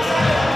Amen.